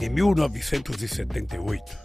Em 1978,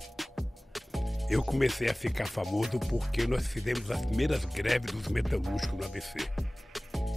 eu comecei a ficar famoso porque nós fizemos as primeiras greves dos metalúrgicos no ABC.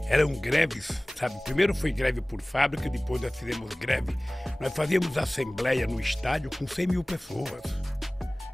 Eram greves, sabe? Primeiro foi greve por fábrica, depois nós fizemos greve. Nós fazíamos assembleia no estádio com 100 mil pessoas.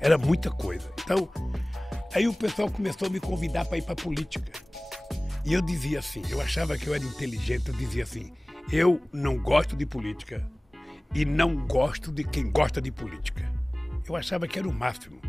Era muita coisa. Então, aí o pessoal começou a me convidar para ir para política. E eu dizia assim, eu achava que eu era inteligente, eu dizia assim, eu não gosto de política, e não gosto de quem gosta de política. Eu achava que era o máximo.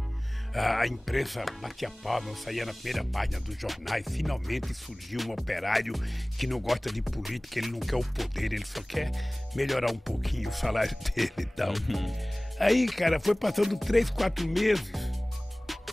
A imprensa batia palma, eu saía na primeira página dos jornais. Finalmente surgiu um operário que não gosta de política, ele não quer o poder, ele só quer melhorar um pouquinho o salário dele e tal. Uhum. Aí, cara, foi passando três, quatro meses.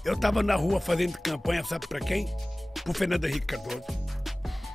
Eu tava na rua fazendo campanha, sabe para quem? Pro Fernando Henrique Cardoso.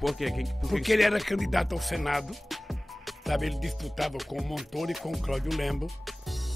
Por quê? Quem, por Porque ele era candidato ao Senado Sabe, ele disputava com o Montoro e com o Cláudio Lembo.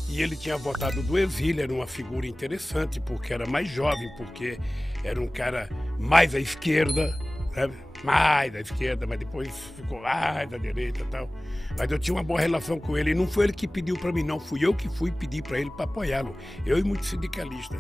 E ele tinha votado do exílio, era uma figura interessante, porque era mais jovem, porque era um cara mais à esquerda, sabe? mais à esquerda, mas depois ficou mais à direita tal. Mas eu tinha uma boa relação com ele. E não foi ele que pediu para mim, não. Fui eu que fui pedir para ele para apoiá-lo. Eu e muitos sindicalistas.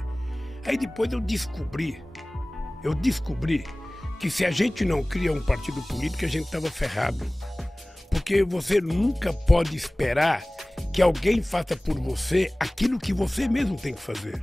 Aí depois eu descobri, eu descobri que se a gente não cria um partido político, a gente estava ferrado. Porque você nunca pode esperar que alguém faça por você aquilo que você mesmo tem que fazer.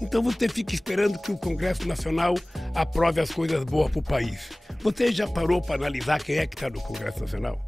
Então você fica esperando que o Congresso Nacional aprove as coisas boas para o país. Você já parou para analisar quem é que está no Congresso Nacional?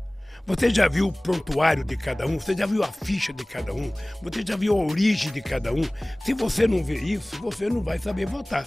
Você já viu o prontuário de cada um? Você já viu a ficha de cada um? Você já viu a origem de cada um? Se você não vê isso, você não vai saber votar.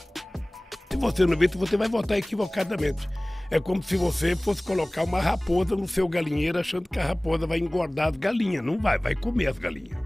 Se você não vê, você vai votar equivocadamente. É como se você fosse colocar uma raposa no seu galinheiro achando que a raposa vai engordar as galinhas. Não vai, vai comer as galinhas.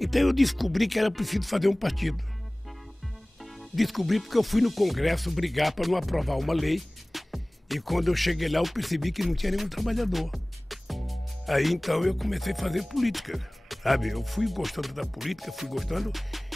Então eu descobri que era preciso fazer um partido. Descobri porque eu fui no Congresso brigar para não aprovar uma lei. E quando eu cheguei lá, eu percebi que não tinha nenhum trabalhador. Aí então eu comecei a fazer política, sabe? Eu fui gostando da política, fui gostando,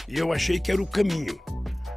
e eu achei que era o caminho.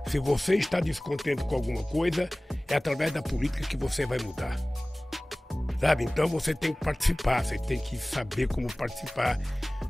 Se você está descontente com alguma coisa, é através da política que você vai mudar. Sabe? Então você tem que participar, você tem que saber como participar.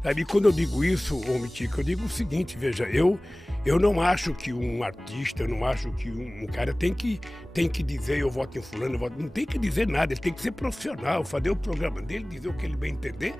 Sabe? E quando eu digo isso, homem Tico, eu digo o seguinte, veja, eu eu não acho que um artista, eu não acho que um, um, cara tem que, tem que dizer eu voto em fulano, eu voto, não tem que dizer nada, ele tem que ser profissional, fazer o programa dele, dizer o que ele bem entender.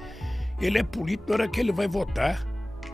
Ele é político na hora que ele vai votar,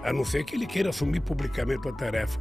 a não ser que ele queira assumir publicamente a tarefa.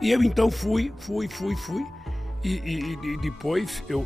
E eu então fui, fui, fui, fui. E, e, e depois eu.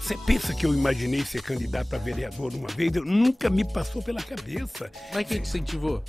Você pensa que eu imaginei ser candidato a vereador uma vez? Eu, nunca me passou pela cabeça. Mas quem te incentivou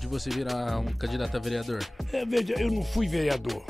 de você virar um candidato a vereador? É, veja, eu não fui vereador.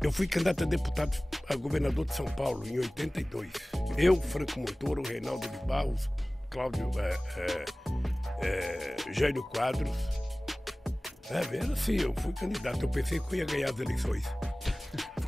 Eu fui candidato a deputado a governador de São Paulo em 82. Eu, Franco Montoro, Reinaldo de Barros, Cláudio é, é, é, Jânio Quadros. É, era assim, eu fui candidato. Eu pensei que eu ia ganhar as eleições.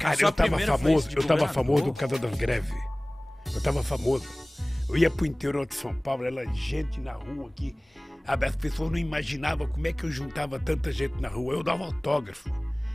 Cara, eu tava famoso, eu tava famoso por causa das greves. Eu tava famoso. Eu ia pro interior de São Paulo, era gente na rua aqui. As pessoas não imaginavam como é que eu juntava tanta gente na rua. Eu dava autógrafo.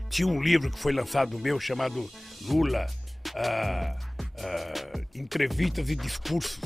Tinha um livro que foi lançado meu chamado Lula, ah, ah, Entrevistas e Discursos.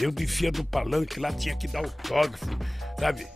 Eu descia do palanque, lá tinha que dar autógrafo, sabe?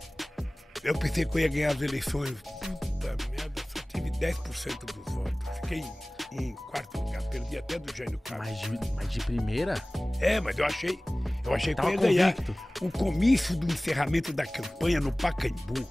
Eu pensei que eu ia ganhar as eleições. Puta merda, só tive 10% dos votos. Fiquei em quarto lugar, perdi até do Jânio Carlos. Mas de, mas de primeira? É, mas eu achei. Eu achei que eu ia ganhar. O comício do encerramento da campanha no Pacaembu.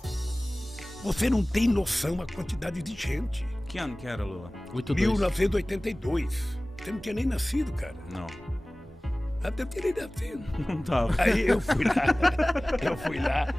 Você não tem noção a quantidade de gente. Que ano que era, Lula? 1982. Você não tinha nem nascido, cara. Não. Até tinha nem nascido. Não tava. Aí eu fui lá. eu fui lá.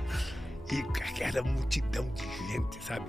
E aquela multidão de gente, sabe?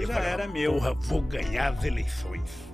Já falei, era meu. Porra, vou ganhar as eleições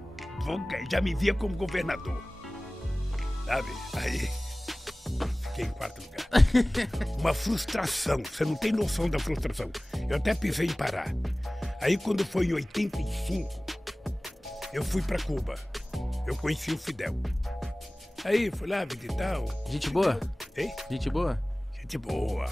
já me via como governador. Sabe? Aí fiquei em quarto lugar. Uma frustração, você não tem noção da frustração. Eu até pensei em parar. Aí quando foi em 85, eu fui para Cuba. Eu conheci o Fidel. Aí fui lá visitar o. Gente boa? Hein? Gente boa? Gente boa.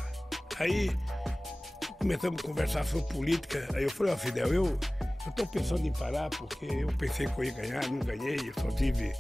Aí começamos a conversar sobre política. Aí eu falei, ó, oh, Fidel, eu eu estou pensando em parar porque eu pensei que eu ia ganhar, não ganhei, eu só tive,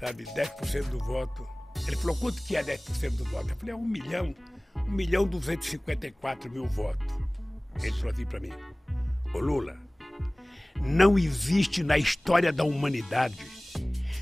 sabe, 10% do voto. Ele falou, quanto que é 10% do voto? Eu falei, é um milhão, um milhão 254 mil votos. Ele falou assim para mim: Ô Lula, não existe na história da humanidade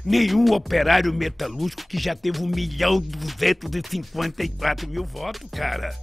nenhum operário metalúrgico que já teve um milhão duzentos e cinquenta e quatro mil votos, cara.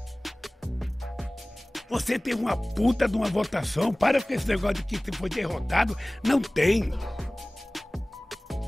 Você teve uma puta de uma votação. Para com esse negócio de que você foi derrotado. Não tem.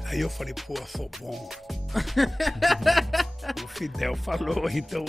Aí eu falei, pô, eu sou bom. o Fidel falou, então.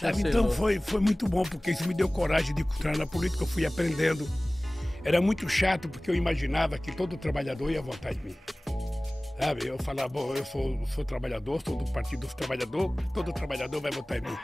Sabe, então foi, foi muito bom, porque isso me deu coragem de entrar na política, eu fui aprendendo. Era muito chato, porque eu imaginava que todo trabalhador ia votar em mim. Sabe? Eu falava, bom, eu sou, sou trabalhador, sou do Partido dos Trabalhadores, todo trabalhador vai votar em mim.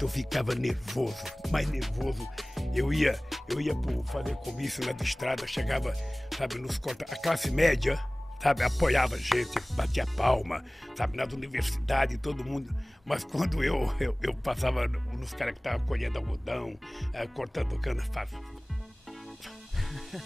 Eu ficava nervoso, mais nervoso. Eu ia, eu ia fazer comício na estrada, chegava, sabe, nos conta, a classe média, sabe, apoiava a gente, batia palma, sabe, nas universidades, todo mundo. Mas quando eu, eu, eu passava nos caras que estavam colhendo algodão, eh, cortando cana,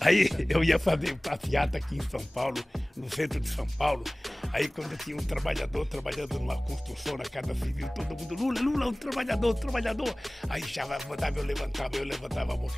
Aí eu ia fazer passeata aqui em São Paulo, no centro de São Paulo. Aí quando tinha um trabalhador trabalhando numa construção na Casa Civil, todo mundo, Lula, Lula, um trabalhador, um trabalhador. Aí já mandava eu levantava, eu levantava a boca.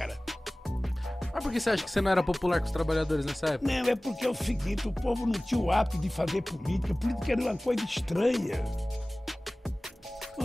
Mas por que você acha que você não era popular com os trabalhadores nessa época? Não, é porque é o seguinte, o povo não tinha o hábito de fazer política. Política era uma coisa estranha.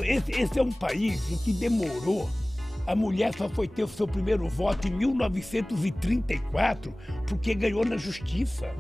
Esse, esse é um país em que demorou a mulher só foi ter o seu primeiro voto em 1934 porque ganhou na justiça.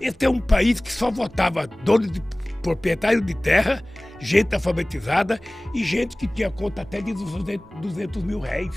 Esse é um país que só votava dono de proprietário de terra, gente alfabetizada e gente que tinha conta até de 200 mil réis.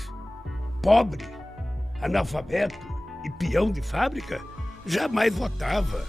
Pobre, analfabeto e peão de fábrica jamais votava.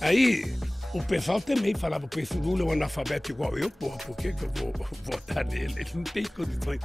Aí o pessoal também falava, com esse Lula é um analfabeto igual eu, porra, por que, que eu vou votar nele? Ele não tem condições.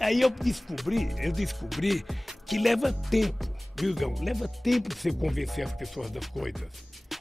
Aí eu descobri, eu descobri que leva tempo, viu, Gão? Leva tempo você convencer as pessoas das coisas.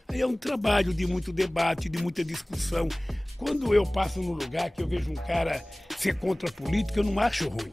Aí é um trabalho de muito debate, de muita discussão. Quando eu passo num lugar que eu vejo um cara ser contra a política, eu não acho ruim.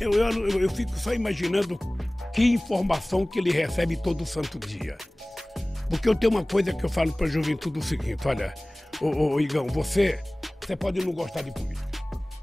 Eu, eu, eu fico só imaginando que informação que ele recebe todo santo dia. Porque eu tenho uma coisa que eu falo para a juventude o seguinte, olha, ô, ô, Igão, você, você pode não gostar de política.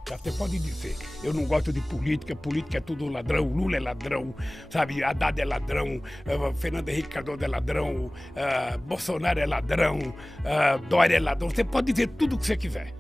Tá? Você pode dizer, eu não gosto de política, política é tudo ladrão, Lula é ladrão, sabe, Haddad é ladrão, uh, Fernando Henrique Cardoso é ladrão, uh, Bolsonaro é ladrão, uh, Dória é ladrão. Você pode dizer tudo o que você quiser.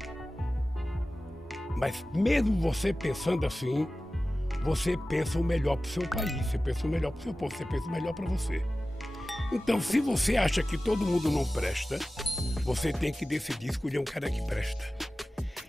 Mas mesmo você pensando assim, você pensa o melhor para o seu país, você pensa o melhor para o seu povo, você pensa o melhor para você. Então, se você acha que todo mundo não presta, você tem que decidir escolher um cara que presta.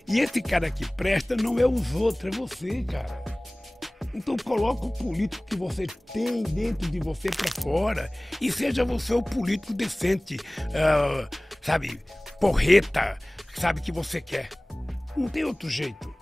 E esse cara que presta não é os outros, é você, cara. Então coloca o político que você tem dentro de você para fora e seja você o político decente, uh, sabe, porreta, sabe que você quer. Não tem outro jeito.